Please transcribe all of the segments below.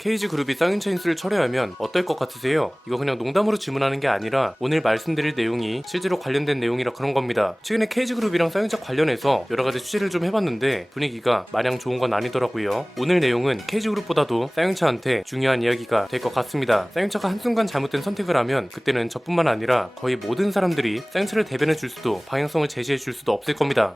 케이지 그룹이 쌍윤차 인수를 철회하면 어떨 것 같으세요? 이거 그냥 농담으로 질문하는 게 아니라 오늘 말씀드릴 내용이 실제로 관련된 내용이라 그런 겁니다. 최근에 케이지 그룹이랑 쌍윤차 관련해서 여러 가지 취재를 좀 해봤는데 분위기가 마냥 좋은 건 아니더라고요. 오늘 내용은 케이지 그룹보다도 쌍윤차한테 중요한 이야기가 될 것 같습니다. 쌍윤차가 한순간 잘못된 선택을 하면 그때는 저뿐만 아니라 거의 모든 사람들이 쌍윤차를 대변해 줄 수도 방향성을 제시해 줄 수도 없을 겁니다.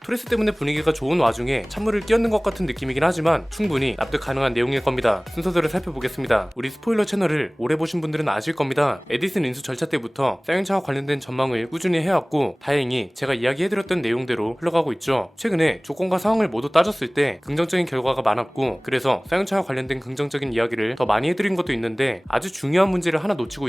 토레스 때문에 분위기가 좋은 와중에 찬물을 끼얹는 것 같은 느낌이긴 하지만 충분히 납득 가능한 내용일 겁니다. 순서대로 살펴 보겠습니다. 우리 스포일러 채널을 오래 보신 분들은 아실 겁니다. 에디슨 인수 절차 때부터 쌍윤차와 관련된 전망을 꾸준히 해왔고 다행히 제가 이야기해드렸던 내용대로 흘러가고 있죠. 최근에 조건과 상황을 모두 따졌을 때 긍정적인 결과가 많았고 그래서 쌍윤차와 관련된 긍정적인 이야기를 더 많이 해드린 것도 있는데 아주 중요한 문제를 하나 놓치고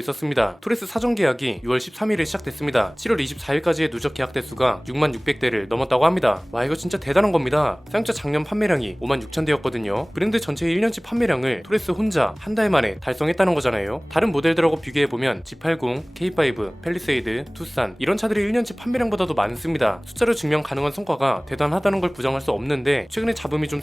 있었습니다. 토레스 사전 계약이 6월 13일에 시작됐습니다. 7월 24일까지의 누적 계약 대수가 6만 600대를 넘었다고 합니다. 와 이거 진짜 대단한 겁니다. 쌍윤차 작년 판매량이 5만 6천 대였거든요. 브랜드 전체의 1년치 판매량을 토레스 혼자 한 달 만에 달성했다는 거잖아요. 다른 모델들하고 비교해보면 G80, K5, 펠리세이드, 투싼 이런 차들이 1년치 판매량보다도 많습니다. 숫자로 증명 가능한 성과가 대단하다는 걸 부정할 수 없는데 최근에 잡음이 좀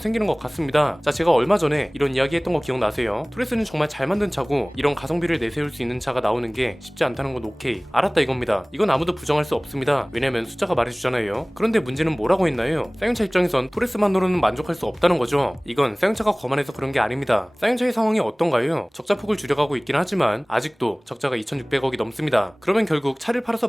생기는 것 같습니다. 자 제가 얼마 전에 이런 이야기 했던 거 기억나세요? 토레스는 정말 잘 만든 차고 이런 가성비를 내세울 수 있는 차가 나오는 게 쉽지 않다는 건 오케이 알았다 이겁니다. 이건 아무도 부정할 수 없습니다. 왜냐면 숫자가 말해주잖아요. 그런데 문제는 뭐라고 했나요? 쌍용차 입장에선 토레스만으로는 만족할 수 없다는 거죠. 이건 쌍용차가 거만해서 그런 게 아닙니다. 쌍용차의 상황이 어떤가요? 적자폭을 줄여가고 있긴 하지만 아직도 적자가 2,600억이 넘습니다. 그러면 결국 차를 팔아서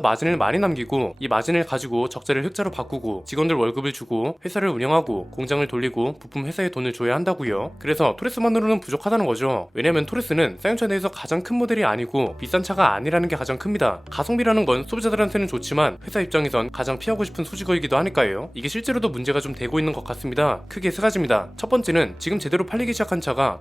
마진을 많이 남기고 이 마진을 가지고 적자를 흑자로 바꾸고 직원들 월급을 주고 회사를 운영하고 공장을 돌리고 부품 회사에 돈을 줘야 한다고요. 그래서 토레스만으로는 부족하다는 거죠. 왜냐면 토레스는 쌍용차 내에서 가장 큰 모델이 아니고 비싼 차가 아니라는 게 가장 큽니다. 가성비라는 건 소비자들한테는 좋지만 회사 입장에선 가장 피하고 싶은 소지거이기도 하니까요. 이게 실제로도 문제가 좀 되고 있는 것 같습니다. 크게 세 가지입니다. 첫 번째는 지금 제대로 팔리기 시작한 차가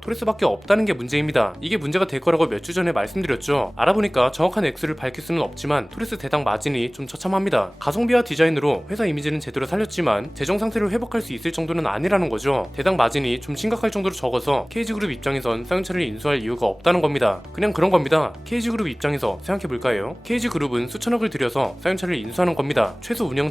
토레스밖에 없다는 게 문제입니다. 이게 문제가 될 거라고 몇 주 전에 말씀드렸죠. 알아보니까 정확한 액수를 밝힐 수는 없지만 토레스 대당 마진이 좀 처참합니다. 가성비와 디자인으로 회사 이미지는 제대로 살렸지만 재정 상태를 회복할 수 있을 정도는 아니라는 거죠. 대당 마진이 좀 심각할 정도로 적어서 KG그룹 입장에선 쌍용차를 인수할 이유가 없다는 겁니다. 그냥 그런 겁니다. KG그룹 입장에서 생각해 볼까요? KG그룹은 수천억을 들여서 쌍용차를 인수하는 겁니다. 최소 운영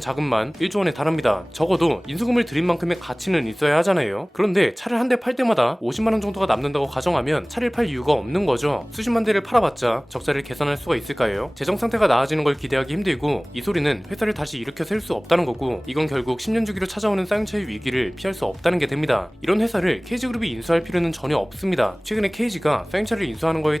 자금만 1조 원에 달합니다. 적어도 인수금을 들인 만큼의 가치는 있어야 하잖아요. 그런데 차를 한 대 팔 때마다 50만 원 정도가 남는다고 가정하면 차를 팔 이유가 없는 거죠. 수십만 대를 팔아봤자 적자를 계산할 수가 있을까요? 재정 상태가 나아지는 걸 기대하기 힘들고 이 소리는 회사를 다시 일으켜 세울 수 없다는 거고 이건 결국 10년 주기로 찾아오는 쌍용차의 위기를 피할 수 없다는 게 됩니다. 이런 회사를 KG그룹이 인수할 필요는 전혀 없습니다. 최근에 KG가 쌍용차를 인수하는 거에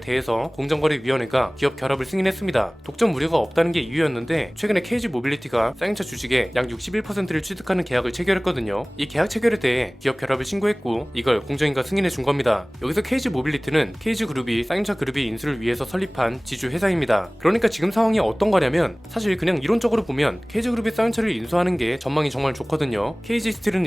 대해서 공정거래위원회가 기업 결합을 승인했습니다. 독점 우려가 없다는 게 이유였는데 최근에 KG 모빌리티가 쌍용차 주식의 약 61%를 취득하는 계약을 체결했거든요. 이 계약 체결에 대해 기업 결합을 신고했고 이걸 공정위가 승인해 준 겁니다. 여기서 KG 모빌리티는 KG 그룹이 쌍용차 그룹의 인수를 위해서 설립한 지주 회사입니다. 그러니까 지금 상황이 어떤 거냐면 사실 그냥 이론적으로 보면 KG 그룹이 쌍용차를 인수하는 게 전망이 정말 좋거든요. KG 스틸은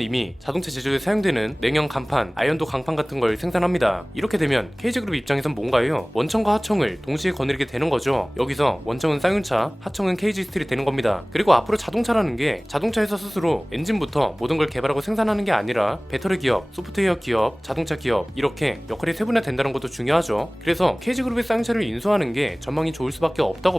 이미 자동차 제조에 사용되는 냉형 간판, 아연도 강판 같은 걸 생산합니다. 이렇게 되면 KG 그룹 입장에선 뭔가요? 원청과 하청을 동시에 거느리게 되는 거죠. 여기서 원청은 쌍용차, 하청은 KG 스틸이 되는 겁니다. 그리고 앞으로 자동차라는 게 자동차에서 스스로 엔진부터 모든 걸 개발하고 생산하는 게 아니라 배터리 기업, 소프트웨어 기업, 자동차 기업 이렇게 역할이 세분화 된다는 것도 중요하죠. 그래서 KG그룹의 쌍차를 인수하는 게 전망이 좋을 수밖에 없다고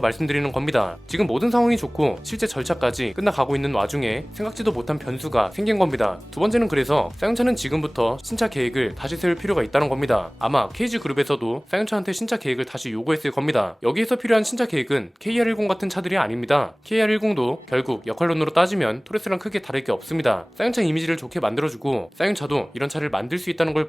말씀드리는 겁니다. 지금 모든 상황이 좋고 실제 절차까지 끝나가고 있는 와중에 생각지도 못한 변수가 생긴 겁니다. 두 번째는 그래서 쌍차는 지금부터 신차 계획을 다시 세울 필요가 있다는 겁니다. 아마 KG그룹에서도 쌍차한테 신차 계획을 다시 요구했을 겁니다. 여기에서 필요한 신차 계획은 KR10 같은 차들이 아닙니다. KR10도 결국 역할론으로 따지면 토레스랑 크게 다를 게 없습니다. 쌍차 이미지를 좋게 만들어주고 쌍차도 이런 차를 만들 수 있다는 걸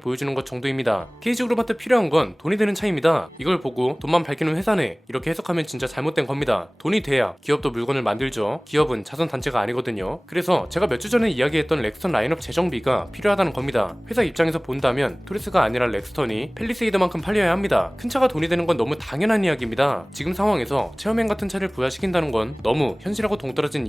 보여주는 것 정도입니다. KG그룹 한테 필요한 건 돈이 되는 차입니다. 이걸 보고 돈만 밝히는 회사네 이렇게 해석하면 진짜 잘못된 겁니다. 돈이 돼야 기업도 물건을 만들죠. 기업은 자선 단체가 아니거든요. 그래서 제가 몇 주 전에 이야기했던 렉스턴 라인업 재정비가 필요하다는 겁니다. 회사 입장에서 본다면 토레스가 아니라 렉스턴이 펠리세이드만큼 팔려야 합니다. 큰 차가 돈이 되는 건 너무 당연한 이야기입니다. 지금 상황에서 체험행 같은 차를 부여시킨다는 건 너무 현실하고 동떨어진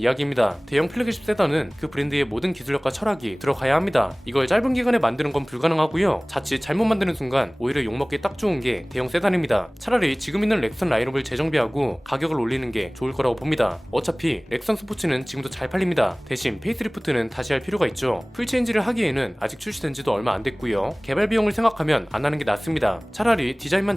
이야기입니다. 대형 플래그십 세단은 그 브랜드의 모든 기술력과 철학이 들어가야 합니다. 이걸 짧은 기간에 만드는 건 불가능하고요. 자칫 잘못 만드는 순간 오히려 욕먹기 딱 좋은 게 대형 세단입니다. 차라리 지금 있는 렉선 라인업을 재정비하고 가격을 올리는 게 좋을 거라고 봅니다. 어차피 렉선 스포츠는 지금도 잘 팔립니다. 대신 페이스리프트는 다시 할 필요가 있죠. 풀체인지를 하기에는 아직 출시된 지도 얼마 안 됐고요. 개발 비용을 생각하면 안 하는 게 낫습니다. 차라리 디자인만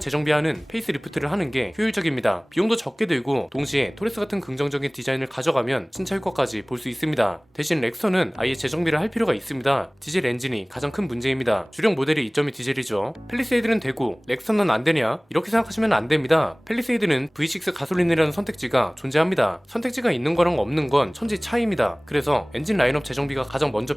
재정비하는 페이스리프트를 하는 게 효율적입니다. 비용도 적게 들고 동시에 토레스 같은 긍정적인 디자인을 가져가면 신차 효과까지 볼 수 있습니다. 대신 렉선은 아예 재정비를 할 필요가 있습니다. 디젤 엔진이 가장 큰 문제입니다. 주력 모델이 2.2 디젤이죠. 펠리세이드는 되고 렉선은 안 되냐? 이렇게 생각하시면 안 됩니다. 펠리세이드는 V6 가솔린이라는 선택지가 존재합니다. 선택지가 있는 거랑 없는 건 천지 차이입니다. 그래서 엔진 라인업 재정비가 가장 먼저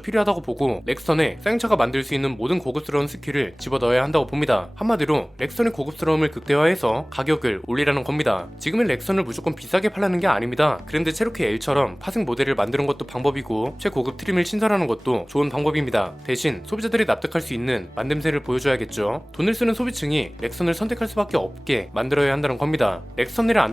필요하다고 보고 렉선에 사용차가 만들 수 있는 모든 고급스러운 스킬을 집어넣어야 한다고 봅니다. 한마디로 렉선의 고급스러움을 극대화해서 가격을 올리라는 겁니다. 지금의 렉선을 무조건 비싸게 팔라는 게 아닙니다. 그랜드 체로키 L처럼 파생 모델을 만드는 것도 방법이고 최고급 트림을 신설하는 것도 좋은 방법입니다. 대신 소비자들이 납득할 수 있는 만듦새를 보여줘야겠죠. 돈을 쓰는 소비층이 렉선을 선택할 수밖에 없게 만들어야 한다는 겁니다. 렉선이라 안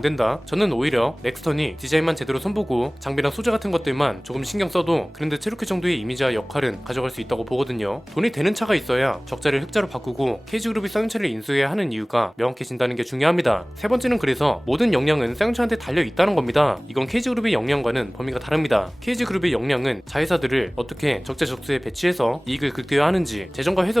된다. 저는 오히려 렉선이 디자인만 제대로 손보고 장비랑 소재 같은 것들만 조금 신경 써도 그랜드 체로키 정도의 이미지와 역할은 가져갈 수 있다고 보거든요. 돈이 되는 차가 있어야 적자를 흑자로 바꾸고 케이지그룹이 사용차를 인수해야 하는 이유가 명확해진다는 게 중요합니다. 세 번째는 그래서 모든 역량은 사용차한테 달려 있다는 겁니다. 이건 케이지그룹의 역량과는 범위가 다릅니다. 케이지그룹의 역량은 자회사들을 어떻게 적재적소에 배치해서 이익을 극대화하는지 재정과 회사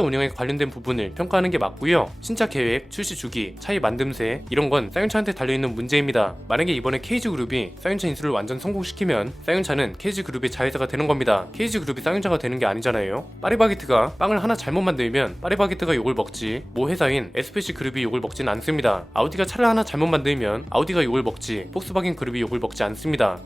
운영에 관련된 부분을 평가하는 게 맞고요. 신차 계획, 출시 주기, 차이 만듦새 이런 건 사용차한테 달려있는 문제입니다. 만약에 이번에 케이지그룹이 사용차 인수를 완전 성공시키면 사용차는 케이지그룹의 자회사가 되는 겁니다. 케이지그룹이 사용자가 되는 게 아니잖아요. 파리바게트가 빵을 하나 잘못 만들면 파리바게트가 욕을 먹지 모 회사인 SPC 그룹이 욕을 먹진 않습니다. 아우디가 차를 하나 잘못 만들면 아우디가 욕을 먹지 폭스바겐 그룹이 욕을 먹지 않습니다.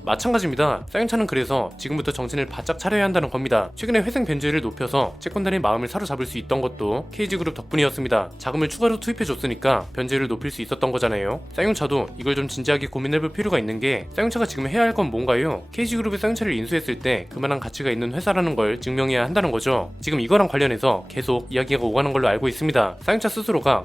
마찬가지입니다. 사용차는 그래서 지금부터 정신을 바짝 차려야 한다는 겁니다. 최근에 회생 변제율을 높여서 채권단의 마음을 사로잡을 수 있던 것도 케이지그룹 덕분이었습니다. 자금을 추가로 투입해줬으니까 변제율을 높일 수 있었던 거잖아요. 사용차도 이걸 좀 진지하게 고민해볼 필요가 있는 게 사용차가 지금 해야 할 건 뭔가요? 케이지그룹이 사용차를 인수했을 때 그만한 가치가 있는 회사라는 걸 증명해야 한다는 거죠. 지금 이거랑 관련해서 계속 이야기가 오가는 걸로 알고 있습니다. 사용차 스스로가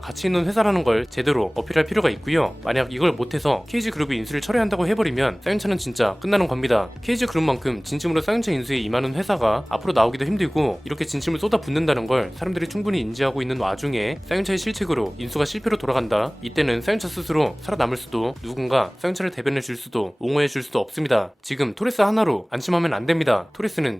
가치 있는 회사라는 걸 제대로 어필할 필요가 있고요. 만약 이걸 못해서 케이지그룹이 인수를 철회한다고 해버리면 사용차는 진짜 끝나는 겁니다. 케이지그룹만큼 진심으로 사용차 인수에 임하는 회사가 앞으로 나오기도 힘들고 이렇게 진심을 쏟아붓는다는 걸 사람들이 충분히 인지하고 있는 와중에 사용차의 실책으로 인수가 실패로 돌아간다. 이때는 사용차 스스로 살아남을 수도 누군가 사용차를 대변해 줄 수도 옹호해 줄 수도 없습니다. 지금 토레스 하나로 안심하면 안 됩니다. 토레스는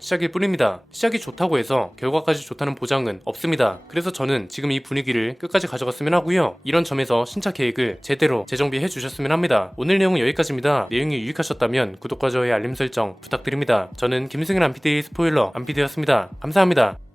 시작일 뿐입니다. 시작이 좋다고 해서 결과까지 좋다는 보장은 없습니다. 그래서 저는 지금 이 분위기를 끝까지 가져갔으면 하고요. 이런 점에서 신차 계획을 제대로 재정비해 주셨으면 합니다. 오늘 내용은 여기까지입니다. 내용이 유익하셨다면 구독과 좋아요 알림 설정 부탁드립니다. 저는 김승현 안피디의 스포일러 안피디였습니다. 감사합니다.